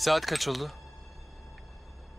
Saat kaç oldu?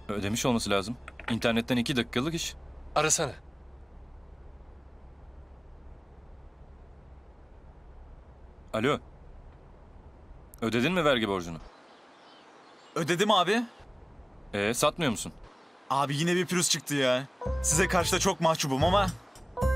Ödemiş olması lazım. İnternetten iki dakikalık iş. Arasana. Alo. Ödedin mi vergi borcunu? Ödedim abi. Ee, satmıyor musun? Abi yine bir pürüz çıktı ya. Size karşı da çok mahcubum ama...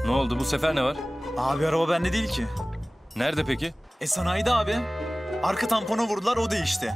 Ne oldu bu sefer ne var? Abi araba bende değil ki. Nerede peki? E sanayide abi. Arka tampona vurdular o değişti.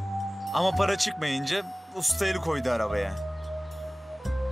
Ama para çıkmayınca usta eli koydu arabaya.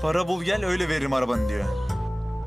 Para bul gel öyle veririm arabanı diyor.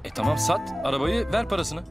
E tamam sat arabayı ver parasını.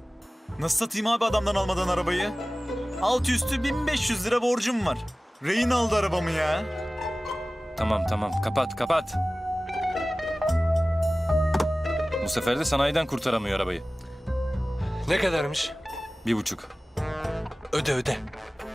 Nasıl satayım abi adamdan almadan arabayı? Altı üstü 1500 lira borcum var. Rehin aldı arabamı ya. Tamam tamam kapat kapat. Bu sefer de sanayiden kurtaramıyor arabayı. Ne kadarmış? Bir buçuk. Öde öde.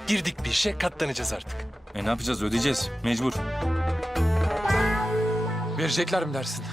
Girdik bir işe katlanacağız artık. E ne yapacağız ödeyeceğiz mecbur. Verecekler mi dersin?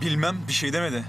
Bilmem bir şey demedi.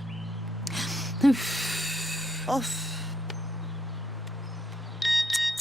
Of.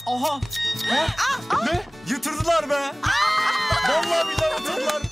Aha! Ne? Yatırdılar be! Vallahi billahi yatırdılar.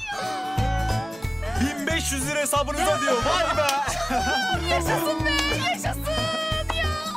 1500 lira hesabınıza diyor. Vay be! Yaşasın be yaşasın.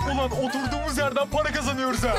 Ulan oturduğumuz yerden para kazanıyoruz ha.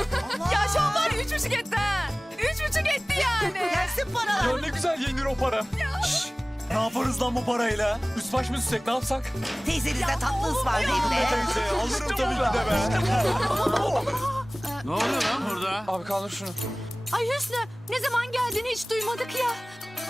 Ya şu an var ya üç buçuk etti ha. Üç buçuk etti yani. Gelsin paralar. ne güzel yenir o para. Şşş! Ne yaparız lan bu parayla? Üst baş mı süsek ne yapsak? Teyzenize tatlı ısmarlayın be. Teyze alırım tabii ki de be. Ne oluyor lan burada? Abi kaldır şunu. Ay Hüsnü ne zaman geldiğini hiç duymadık ya.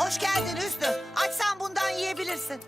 Hoş geldin Hüsnü. Açsan bundan yiyebilirsin.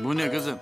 Bu ne kızım?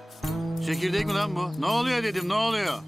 Çekirdek mi lan bu? Ne oluyor dedim ne oluyor?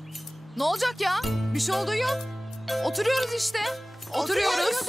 Ne olacak ya? Bir şey olduğu yok. Oturuyoruz işte. Oturuyoruz.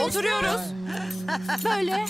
Oturuyoruz. Böyle.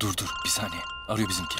Dur dur bir saniye arıyor bizimki.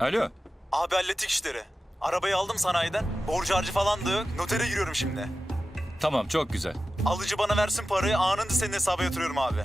Alo. Abi hallettik işleri. Arabayı aldım sanayiden. Borcu harcı falan da yok. Notere giriyorum şimdi. Tamam çok güzel. Alıcı bana versin parayı anında senin hesaba yatırıyorum abi.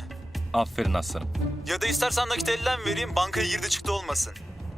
Aferin aslanım. Ya da istersen nakit elden vereyim bankaya girdi çıktı olmasın.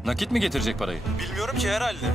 Nakit mi getirecek parayı? Bilmiyorum ki herhalde.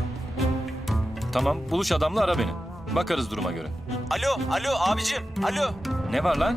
Tamam buluş adamla ara beni. Bakarız duruma göre. Alo, alo abicim, alo. Ne var lan?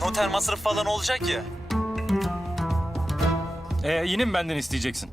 Noter masrafı falan olacak ya. E yine mi benden isteyeceksin?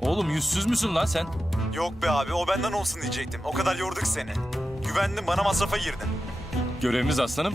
Oğlum yüzsüz müsün lan sen? Yok be abi o benden olsun diyecektim. O kadar yorduk seni. Güvendim bana masrafa girdin. Görevimiz aslanım.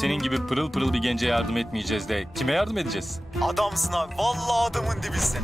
Senin gibi pırıl pırıl bir gence yardım etmeyeceğiz de kime yardım edeceğiz? Adamsın abi. Vallahi adamın dibisin.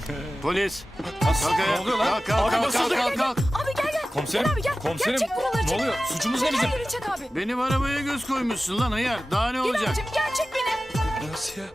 Polis. Nasıl? Kalk Ne oluyor lan? Kalk kalk kalk kalk kalk. kalk. Abi gel gel. Komiserim, Gel abi gel. komiserim. Gel çek buraları Ne çek. oluyor? Suçumuz ne Çek, bizim? Her yeri çek abi. Benim arabaya göz koymuşsun lan hıyar. Daha ne Gel olacak? abicim gel çek beni. Nasıl ya?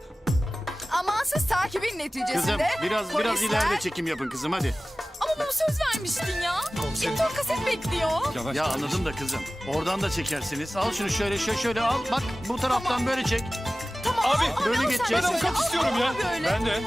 Amansız takibin neticesinde. Kızım biraz biraz polisler- ileride çekim yapın kızım hadi. Ama bana söz vermiştin ya. Komiserim. İptal kaset bekliyor. Yavaş. Ya anladım da kızım. Oradan da çekersiniz. Al şunu şöyle şöyle şöyle al. Bak bu taraftan böyle çek. Tamam. Abi, al, al, böyle al sen geçeceksin. Ben avukat istiyorum ya. Böyle. Ben de.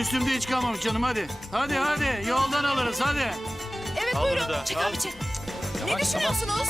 Üstümde hiç kalmamış canım hadi. Hadi hadi yoldan alırız hadi. Evet Al buyurun. bunu da, Çek al. abi çek. ne düşünüyorsunuz?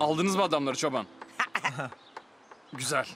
Aldınız mı adamları çoban? Güzel.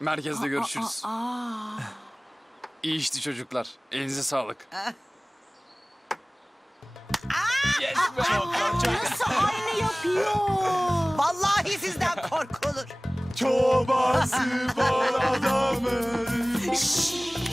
Merkezde görüşürüz. İyi işti çocuklar. Elinize sağlık. Vallahi sizden korkulur. Çobası var adamın.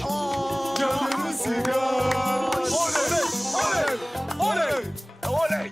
Oo. Canını sıkar. Oley be! Oley! Oley!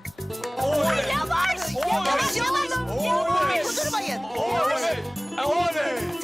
Oley! Yavaş. Yavaş yavaş. Oley! Kudurmayın. Oley! Oley!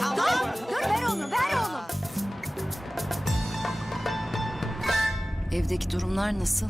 Evdeki durumlar nasıl?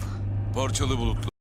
Parçalı bulutlu.